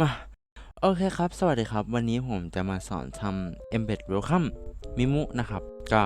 มาโอเคครับ สวัสดีครับ วันนี้ผมจะมาสอนทำ embed welcome มิมุนะครับ ก็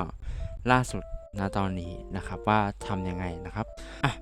ล่าสุดณตอนนี้นะครับว่าทำยังไงนะครับอะ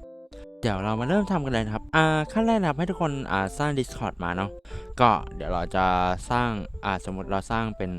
เดี๋ยวเรามาเริ่มทำกันเลยนะครับอ่าขั้นแรกนะครับให้ทุกคนอ่าสร้าง Discord มาเนาะก็เดี๋ยวเราจะสร้างอ่าสมมติเราสร้างเป็น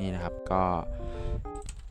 นี่นะครับ ก็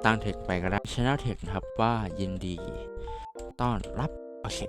ตั้งเทคไปก็ได้ channel text นะครับว่ายินดี ต้อนรับ โอเค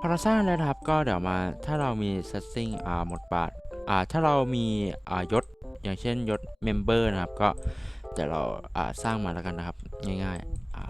พอเราสร้างแล้วนะครับก็เดี๋ยวมาถ้าเรามี setting อ่าหมดบาทอ่าถ้าเรามีอ่ายศอย่างเช่นยศ member นะครับก็เดี๋ยวเราอ่าสร้างมาแล้วกันนะครับ ง่ายๆอ่า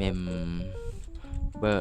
member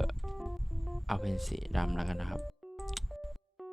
เอาเป็นสีดำแล้วกันนะครับ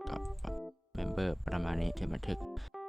ก็ member ประมาณนี้เขียนบันทึก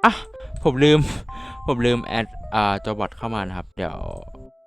อะผมลืม ผมลืมแอดอ่าตัวบอทเข้ามานะครับ เดี๋ยว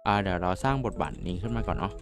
อ่าเดี๋ยวเราสร้างบทบาทนี้ขึ้นมาก่อนเนาะ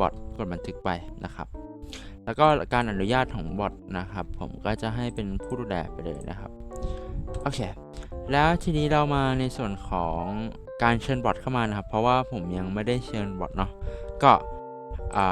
บอทกดบันทึกไปนะครับ แล้วก็การอนุญาตของบอทนะครับ ผมก็จะให้เป็นผู้ดูแลไปเลยนะครับโอเคแล้วทีนี้เรามาในส่วนของการเชิญบอทเข้ามานะครับ เพราะว่าผมยังไม่ได้เชิญบอทเนาะก็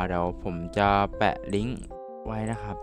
เดี๋ยวผมจะแปะลิงก์ไว้นะครับ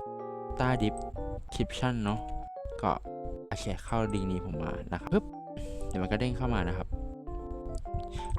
ใต้ description เนาะก็โอเคเข้าลิงนี้ผมมานะครับปึ๊บเดี๋ยวมันก็เด้งเข้ามานะครับ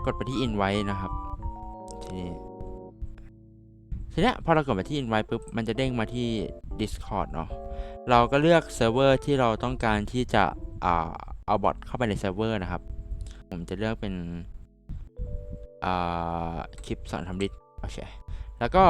กดไปที่ invite นะครับทีนี้ทีนี้พอเรากดไปที่ invite ปุ๊บมันจะเด้งมาที่ Discord เนาะเราก็เลือกเซิร์ฟเวอร์ที่เราต้องการที่จะอ่าเอาบอทเข้าไปในเซิร์ฟเวอร์นะครับ ผมจะเลือกเป็นคลิปสอนทำดิสโอเค แล้วก็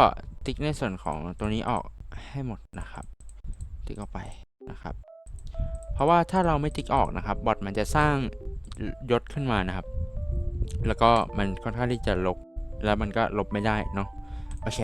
ติ๊กในส่วนของตัวนี้ออกให้หมดนะครับ ติ๊กออกไปนะครับ เพราะว่าถ้าเราไม่ติ๊กออกนะครับ บอทมันจะสร้างยศขึ้นมานะครับ แล้วก็มันค่อนข้างที่จะลบแล้วมันก็ลบไม่ได้เนาะโอเค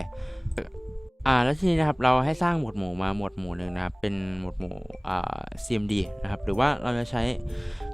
อ่าแล้วทีนี้นะครับเราให้สร้างหมวดหมู่มาหมวดหมู่หนึ่งนะครับเป็นหมวดหมู่อ่า CMD นะครับหรือว่าเราจะใช้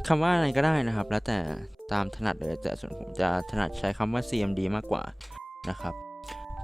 คำว่าอะไรก็ได้นะครับ แล้วแต่ตามถนัดเลยแต่ส่วนผมจะถนัดใช้คำว่า CMD มากกว่านะครับ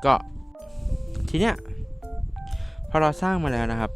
ก็ทีเนี้ยพอเราสร้างมาแล้วนะครับ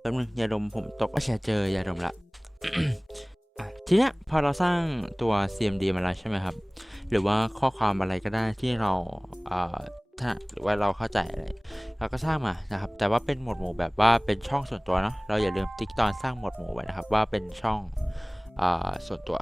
แป๊บนึงยาดมผมตกก็แชร์เจอยาดมละ ทีเนี้ยพอเราสร้างตัว CMD มาแล้วใช่ไหมครับ หรือว่าข้อความอะไรก็ได้ที่เราอ่าถนัดหรือว่าเราเข้าใจอะไร เราก็สร้างมานะครับ แต่ว่าเป็นหมวดหมู่แบบว่าเป็นช่องส่วนตัวเนาะเราอย่าลืมติ๊กตอนสร้างหมวดหมู่ไว้นะครับ ว่าเป็นช่องอ่าส่วนตัว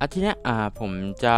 อาทีเนี้ยอ่าผมจะ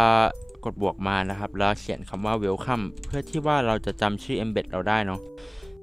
กดบวกมานะครับ แล้วเขียนคำว่า welcome เพื่อที่ว่าเราจะจำชื่อ embed เราได้เนาะ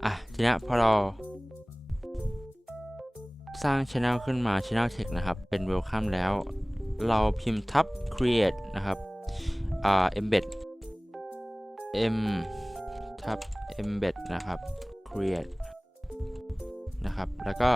อะทีเนี้ยพอเรา สร้าง channel ขึ้นมา channel text นะครับ เป็น welcome แล้ว เราพิมพ์ทับ create นะครับอ่า embed m ทับ embed นะครับ create นะครับ แล้วก็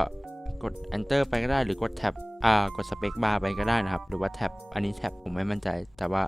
กด enter ไปก็ได้หรือกด tab อ่ากด space bar ไปก็ได้นะครับ หรือว่า tab อันนี้ tab ผมไม่มั่นใจ แต่ว่า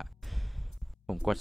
ผมกด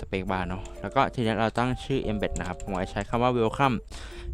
space bar เนาะ แล้วก็ทีนี้เราตั้งชื่อ embed นะครับ ผมจะใช้คำว่า welcome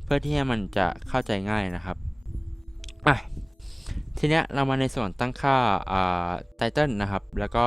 เพื่อที่ให้มันจะเข้าใจง่ายนะครับ อะทีเนี้ยเรามาในส่วนตั้งค่าอ่า title นะครับ แล้วก็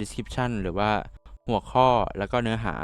description หรือว่าหัวข้อแล้วก็เนื้อหา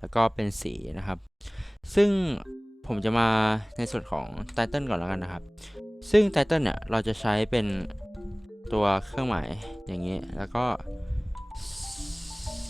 แล้วก็เป็นสีนะครับ ซึ่งผมจะมาในส่วนของ title ก่อนแล้วกันนะครับ ซึ่ง title เนี่ยเราจะใช้เป็นตัวเครื่องหมายอย่างนี้ แล้วก็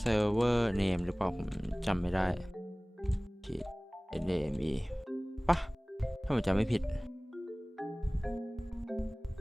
server name หรือเปล่าผมจำไม่ได้ผิด name ปะถ้าผมจำไม่ผิด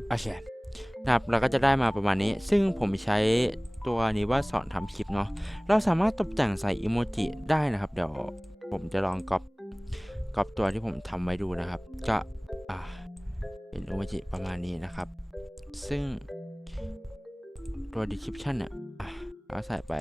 โอเคนะครับเราก็จะได้มาประมาณนี้ ซึ่งผมใช้ตัวนี้ว่าสอนทำคลิปเนาะเราสามารถตกแต่งใส่อิโมจิได้นะครับ เดี๋ยวผมจะลองก๊อปก๊อปตัวที่ผมทำไว้ดูนะครับ ก็อ่าเป็นอิโมจิประมาณนี้นะครับ ซึ่งตัว description เนี่ยเราใส่ไป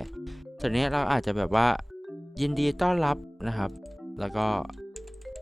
ส่วนนี้เราอาจจะแบบว่ายินดีต้อนรับนะครับ แล้วก็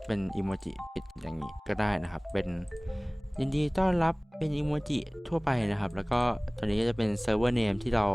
เป็นอิโมจิปิดอย่างนี้ก็ได้นะครับ เป็น ยินดีต้อนรับเป็นอิโมจิทั่วไปนะครับ แล้วก็ตัวนี้ก็จะเป็นเซิร์ฟเวอร์เนมที่เรา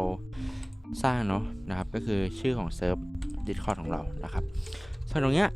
สร้างเนาะนะครับ ก็คือชื่อของเซิร์ฟ Discord ของเรานะครับส่วนตรงเนี้ย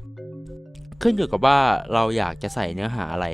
ขึ้นอยู่กับว่าเราอยากจะใส่เนื้อหาอะไร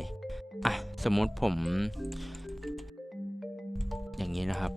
อะสมมุติผม อย่างนี้นะครับ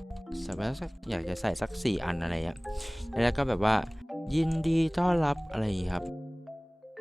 สมมติสักอยากจะใส่สัก 4 อันอะไรเงี้ยแล้วก็แบบว่ายินดีต้อนรับอะไรอย่างงี้ครับ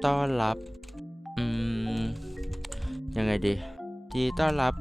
ต้อนรับ อืม ยังไงดี ดีต้อนรับ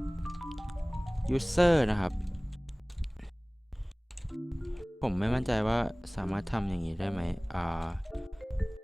user นะครับ ผมไม่มั่นใจว่าสามารถทำอย่างนี้ได้ไหมอ่า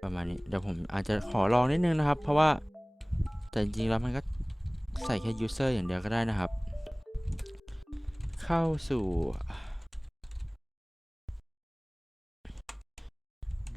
ประมาณนี้เดี๋ยวผมอาจจะขอลองนิดนึงนะครับ เพราะว่าแต่จริงๆแล้วมันก็ใส่แค่ user อย่างเดียวก็ได้นะครับ เข้าสู่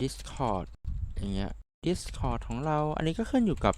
Discord อย่างเงี้ย Discord ของเรา อันนี้ก็ขึ้นอยู่กับ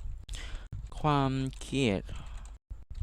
ความเครียด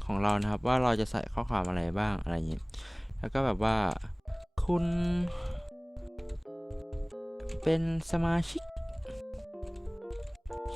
ของเรานะครับ ว่าเราจะใส่ข้อความอะไรบ้างอะไรอย่างงี้ แล้วก็แบบว่า คุณ เป็นสมาชิก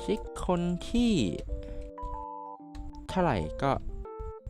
ชิกคนที่ เท่าไหร่ก็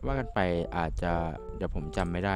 ว่ากันไปอาจจะเดี๋ยวผมจำไม่ได้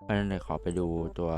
เพราะฉะนั้นเลยขอไปดูตัว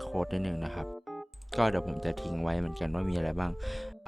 โค้ดนิดนึงนะครับ ก็เดี๋ยวผมจะทิ้งไว้เหมือนกันว่ามีอะไรบ้าง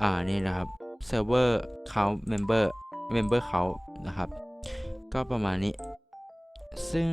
อ่านี่นะครับเซิร์ฟเวอร์เขาเมมเบอร์เมมเบอร์เขานะครับ ก็ประมาณนี้ ซึ่ง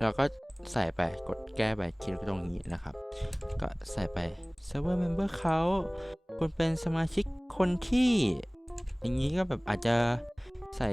เราก็ใส่ไปกดแก้ไปคลิกตรงนี้นะครับ ก็ใส่ไปเซิร์ฟเวอร์เมมเบอร์เขาคุณเป็นสมาชิกคนที่ อย่างนี้ก็แบบอาจจะใส่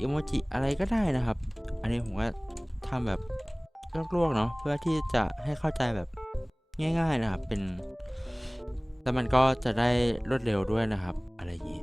อิโมจิอะไรก็ได้นะครับ อันนี้ผมก็ทำแบบลวกๆเนาะเพื่อที่จะให้เข้าใจแบบง่าย ๆนะครับเป็นแล้วมันก็จะได้รวดเร็วด้วยนะครับ อะไรอย่างนี้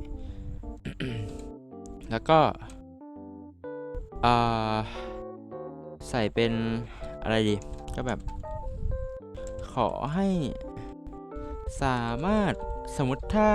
แล้วก็ใส่เป็นอะไรดี ก็แบบ ขอให้สามารถสมมติถ้า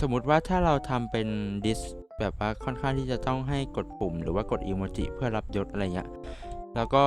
สมมติว่าถ้าเราทำเป็นดิสแบบว่าค่อนข้างที่จะต้องให้กดปุ่ม หรือว่ากดอีโมจิเพื่อรับยศอะไรเงี้ย แล้วก็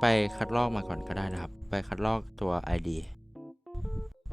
ไปคัดลอกมาก่อนก็ได้นะครับ ไปคัดลอกตัว ID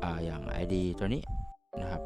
อ่าอย่าง ID ตัวนี้ นะครับ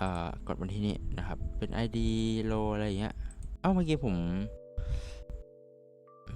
อ่ากดมาที่นี่นะครับ เป็น ID โลอะไรเงี้ย เอ้าเมื่อกี้ผม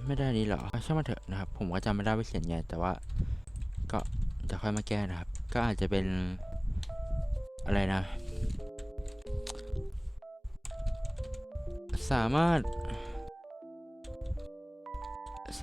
ไม่ได้นี้เหรอช่างมันเถอะนะครับ ผมก็จำไม่ได้ว่าเขียนไงแต่ว่า ก็จะค่อยมาแก้นะครับ ก็อาจจะเป็นอะไรนะ สามารถ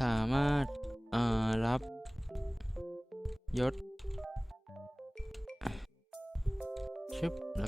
สามารถเอ่อรับยศ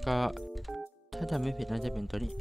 แล้วก็ถ้าจำไม่ผิดน่าจะเป็นตัวนี้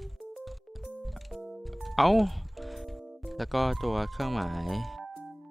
เอาแล้วก็ตัวเครื่องหมาย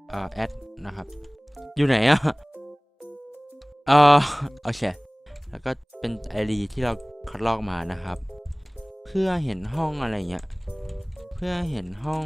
เอ่อ add นะครับ อยู่ไหนอะเออโอเค แล้วก็เป็น ID ที่เราคัดลอกมานะครับ เพื่อเห็นห้องอะไรเงี้ย เพื่อเห็นห้อง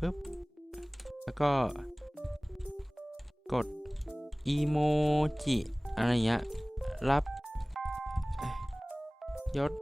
ปุ๊บ แล้วก็กดอีโมจิอะไรเงี้ย รับ ยศ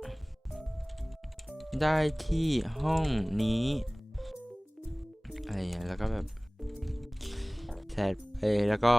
ได้ที่ห้องนี้อะไรเงี้ยแล้วก็แบบแชทเอยแล้วก็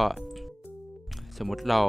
สมมติเรา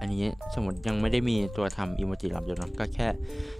อันนี้สมมติยังไม่ได้มีตัวทำอีโมจิรับยศนะก็แค่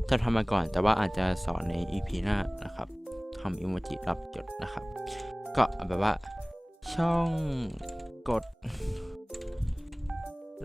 จะทำมาก่อน แต่ว่าอาจจะสอนใน EP หน้านะครับทำอีโมจิรับยศนะครับ ก็แบบว่าช่องกด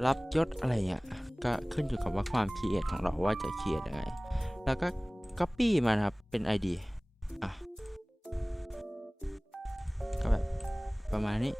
รับยศอะไรเงี้ย ก็ขึ้นอยู่กับว่าความคิดของเราว่าจะเขียนยังไง แล้วก็ Copy มานะครับ เป็น ID อะ ก็แบบประมาณนี้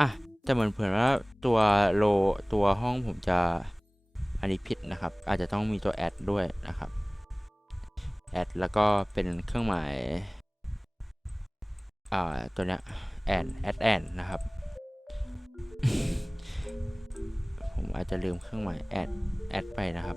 อะแต่เหมือนเผื่อว่าตัวโลตัวห้องผมจะอันนี้ผิดนะครับ อาจจะต้องมีตัวแอดด้วยนะครับแอดแล้วก็เป็นเครื่องหมาย อ่า ตัวเนี้ยแอนแอดแอนนะครับ อาจจะลืมเครื่องหมายแอดแอดไปนะครับ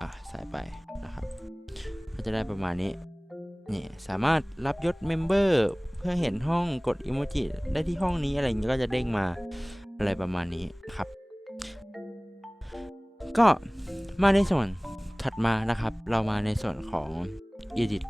อะใส่ไปนะครับ ก็จะได้ประมาณนี้นี่สามารถรับยศเมมเบอร์เพื่อเห็นห้องกดอิโมจิได้ที่ห้องนี้อะไรอย่างนี้ก็จะเด้งมาอะไรประมาณนี้ครับ ก็มาในส่วนถัดมานะครับ เรามาในส่วนของ Edit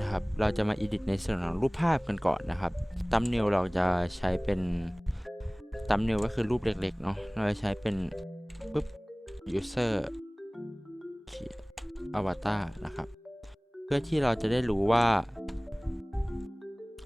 นะครับ เราจะมา Edit ในส่วนของรูปภาพกันก่อนนะครับตัมเนลเราจะใช้เป็น ตัมเนลก็คือรูปเล็กๆเนาะเราจะใช้เป็นปุ๊บ user avatar นะครับ เพื่อที่เราจะได้รู้ว่า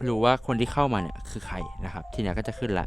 รู้ว่าคนที่เข้ามาเนี่ยคือใครนะครับ ทีนี้ก็จะขึ้นละ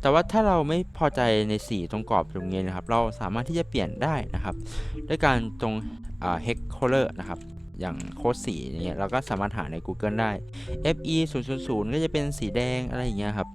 แต่ว่าถ้าเราไม่พอใจในสีตรงกรอบตรงนี้นะครับ เราสามารถที่จะเปลี่ยนได้นะครับ ด้วยการตรง hex color นะครับ อย่างโค้ดสีเงี้ยเราก็สามารถหาใน Google ได้ fe 0 0 0ก็จะเป็นสีแดงอะไรอย่างเงี้ยครับ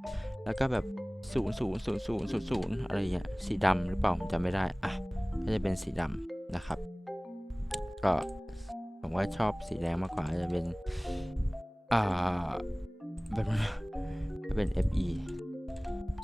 แล้วก็แบบ 0 0 0 0 0 0อะไรอย่างเงี้ยสีดำหรือเปล่าผมจำไม่ได้อะก็จะเป็นสีดำนะครับ ก็ผมว่าชอบสีแดงมากกว่าจะเป็นอ่าแบบก็เป็น fe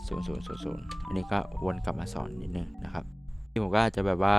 0 0 0 0อันนี้ก็วนกลับมาสอนนิดนึงนะครับ ที่ผมก็อาจจะแบบว่า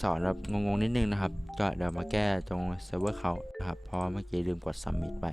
สอนแบบงงๆนิดนึงนะครับ ก็เดี๋ยวมาแก้ตรงเซิร์ฟเวอร์เขานะครับเพราะเมื่อกี้ลืมกด submit ไป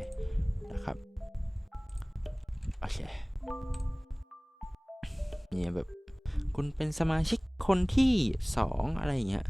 คุณเป็นสมาชิกคนที่สองอะไรอย่างเงี้ย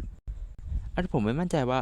อันนี้ผมไม่มั่นใจว่า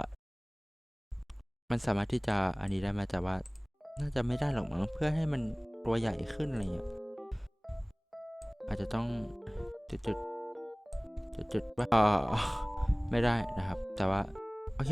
มันสามารถที่จะอันนี้ได้ไหมแต่ว่า น่าจะไม่ได้หรอกมั้งเพื่อให้มันตัวใหญ่ขึ้นอะไรเงี้ย อาจจะต้องจุดจุดจุดจุดว่าเออไม่ได้นะครับ แต่ว่า โอเค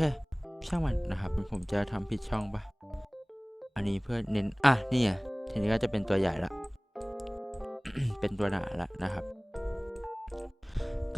ช่างมันนะครับ ผมจะทำผิดช่องปะอันนี้เพื่อเน้น อะ นี่ไงทีนี้ก็จะเป็นตัวใหญ่ละ เป็นตัวหนาละนะครับ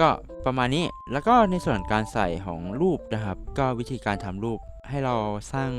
ก็ประมาณนี้แล้วก็ในส่วนการใส่ของรูปนะครับ ก็วิธีการทำรูปให้เราสร้าง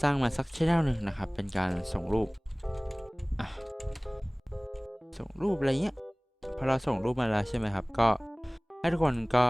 สร้างมาสักชแนลหนึ่งนะครับ เป็นการส่งรูปส่งรูปอะไรเงี้ยพอเราส่งรูปมาแล้วใช่ไหมครับ ก็ให้ทุกคนก็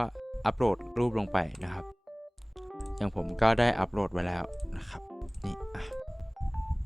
อัปโหลดรูปลงไปนะครับ อย่างผมก็ได้อัปโหลดไว้แล้วนะครับนี่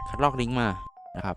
คัดลอกลิงก์มานะครับ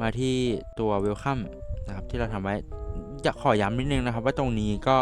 มาที่ตัว welcome นะครับที่เราทำไว้ อยากขอย้ำนิดนึงนะครับ ว่าตรงนี้ก็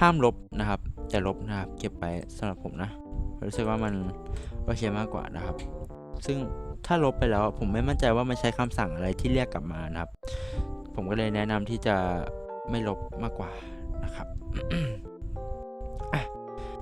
ห้ามลบนะครับจะลบนะครับ เก็บไปสำหรับผมนะรู้สึกว่ามันโอเคมากกว่านะครับ ซึ่งถ้าลบไปแล้วผมไม่มั่นใจว่ามันใช้คำสั่งอะไรที่เรียกกลับมานะครับ ผมก็เลยแนะนำที่จะไม่ลบมากกว่านะครับ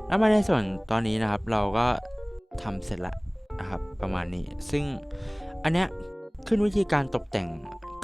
แล้วมาในส่วนตอนนี้นะครับ เราก็ทำเสร็จแล้วนะครับ ประมาณนี้ ซึ่งอันเนี้ยขึ้นวิธีการตกแต่ง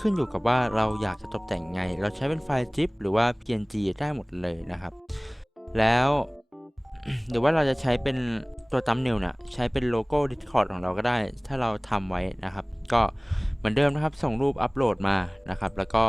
ขึ้นอยู่กับว่าเราอยากจะตกแต่งไง เราใช้เป็นไฟล์ zip หรือว่า png ได้หมดเลยนะครับ แล้วหรือว่าเราจะใช้เป็นตัวตัมเนลน่ะใช้เป็นโลโก้ Discord ของเราก็ได้ ถ้าเราทำไว้นะครับ ก็เหมือนเดิมนะครับ ส่งรูปอัปโหลดมานะครับ แล้วก็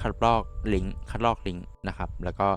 คัดลอกลิงก์คัดลอกลิงก์นะครับ แล้วก็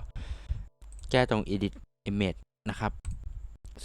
แก้ตรง edit image นะครับ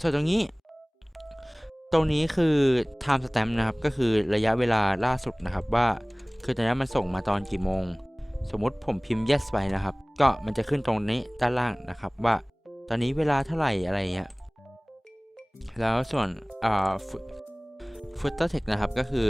ส่วนตรงนี้ ตรงนี้คือ time stamp นะครับ ก็คือระยะเวลาล่าสุดนะครับว่า คือตอนนี้มันส่งมาตอนกี่โมง สมมติผมพิมพ์ yes ไปนะครับ ก็มันจะขึ้นตรงนี้ด้านล่างนะครับ ว่าตอนนี้เวลาเท่าไหร่อะไรเงี้ย แล้วส่วนอ่า footer text นะครับก็คือ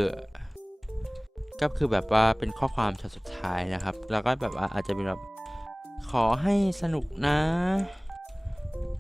ก็คือแบบว่าเป็นข้อความฉบับสุดท้ายนะครับ แล้วก็แบบว่าอาจจะเป็นแบบขอให้สนุกนะ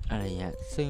อะไรเงี้ย ซึ่ง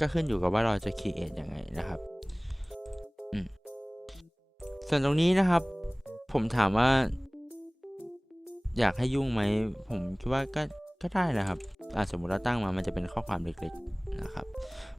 ก็ขึ้นอยู่กับว่าเราจะ create ยังไงนะครับ อืม ส่วนตรงนี้นะครับ ผมถามว่า อยากให้ยุ่งไหม ผมคิดว่าก็ก็ได้นะครับอ่าสมมุติเราตั้งมา มันจะเป็นข้อความเล็กๆนะครับ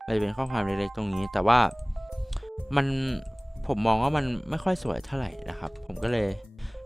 มันจะเป็นข้อความเล็กๆตรงนี้ แต่ว่ามันผมมองว่ามันไม่ค่อยสวยเท่าไหร่นะครับ ผมก็เลย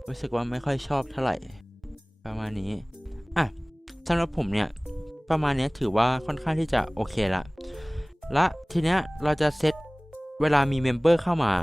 รู้สึกว่าไม่ค่อยชอบเท่าไหร่ ประมาณนี้อะสำหรับผมเนี่ยประมาณนี้ถือว่าค่อนข้างที่จะโอเคละ และทีเนี้ยเราจะเซต เวลามีเมมเบอร์เข้ามา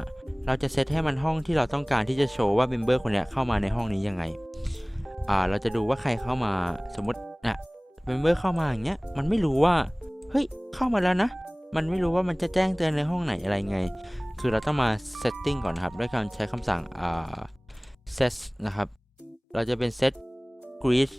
เราจะเซตให้มันห้องที่เราต้องการที่จะโชว์ว่าเมมเบอร์คนนี้เข้ามาในห้องนี้ยังไง อ่า เราจะดูว่าใครเข้ามา สมมตินะเมมเบอร์เข้ามาอย่างเงี้ย มันไม่รู้ว่า เฮ้ย เข้ามาแล้วนะ มันไม่รู้ว่ามันจะแจ้งเตือนในห้องไหนอะไรไง คือเราต้องมา setting ก่อนนะครับ ด้วยการใช้คำสั่ง อ่า set นะครับ เราจะเป็น set greet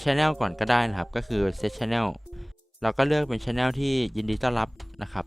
channel ก่อนก็ได้นะครับ ก็คือ set channel เราก็เลือกเป็น channel ที่ยินดีต้อนรับนะครับ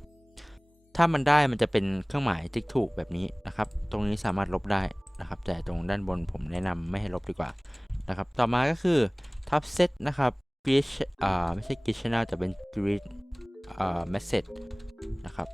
ถ้ามันได้มันจะเป็นเครื่องหมายติ๊กถูกแบบนี้นะครับ ตรงนี้สามารถลบได้นะครับ แต่ตรงด้านบนผมแนะนำไม่ให้ลบดีกว่านะครับ ต่อมาก็คือทับเซตนะครับ grid อ่าไม่ใช่ grid channel แต่เป็น grid อ่า message นะครับ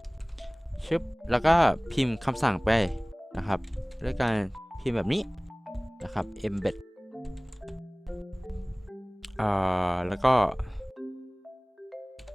ชึบแล้วก็พิมพ์คำสั่งไปนะครับ ด้วยการพิมพ์แบบนี้นะครับ embed อ่าแล้วก็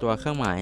ตัวเครื่องหมาย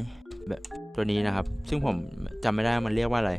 แบบตัวนี้นะครับ ซึ่งผมจำไม่ได้มันเรียกว่าอะไร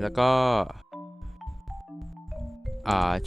แล้วก็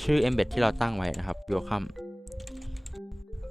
ชื่อ embed ที่เราตั้งไว้นะครับ welcome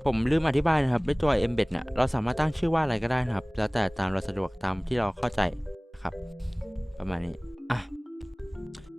ผมลืมอธิบายนะครับด้วยตัว embed เนี่ยเราสามารถตั้งชื่อว่าอะไรก็ได้นะครับ แล้วแต่ตามเราสะดวกตามที่เราเข้าใจนะครับ ประมาณนี้อะ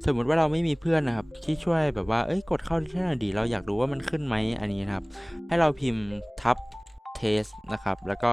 สมมุติว่าเราไม่มีเพื่อนนะครับ ที่ช่วยแบบว่าเอ้ยกดเข้าที่ไหนดี เราอยากรู้ว่ามันขึ้นไหมอันนี้นะครับ ให้เราพิมพ์ทับ test นะครับ แล้วก็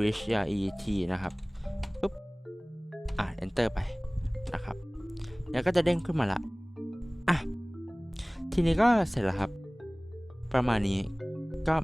reach r e t นะครับปุ๊บอะ enter ไปนะครับแล้วก็จะเด้งขึ้นมาละอะทีนี้ก็เสร็จแล้วครับ ประมาณนี้ก็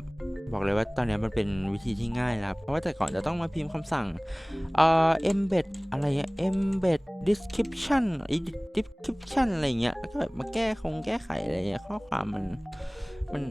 บอกเลยว่าตอนนี้มันเป็นวิธีที่ง่ายแล้วครับ เพราะว่าแต่ก่อนจะต้องมาพิมพ์คำสั่งเอ่อ embed อะไรเงี้ย embed description edit description อะไรเงี้ยแล้วก็แบบมาแก้คงแก้ไขอะไรเงี้ยข้อความมันมัน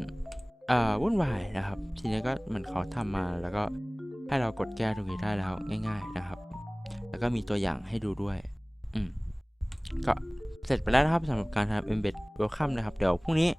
เอ่อวุ่นวายนะครับ ทีนี้ก็เหมือนเขาทำมาแล้วก็ ให้เรากดแก้ตรงนี้ได้แล้วง่าย ๆนะครับ แล้วก็มีตัวอย่างให้ดูด้วย อืมก็เสร็จไปแล้วนะครับสำหรับการทำ embed welcome นะครับ เดี๋ยวพรุ่งนี้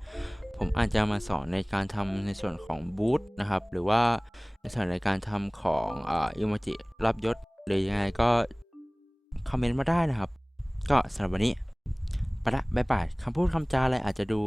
ผมอาจจะมาสอนในการทำในส่วนของ boot นะครับ หรือว่าในส่วนในการทำของอ่า emoji รับยศหรือยังไงก็คอมเมนต์มาได้นะครับ ก็สำหรับวันนี้ไปละบ๊ายบายคำพูดคำจาอะไรอาจจะดู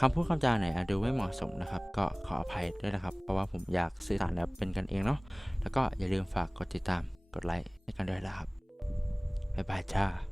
คำพูดคำจาไหนดูไม่เหมาะสมนะครับ ก็ขออภัยด้วยนะครับ เพราะว่าผมอยากสื่อสารแบบเป็นกันเองเนาะแล้วก็อย่าลืมฝากกดติดตามกดไลค์ให้กันด้วยนะครับบ๊ายบายจ้า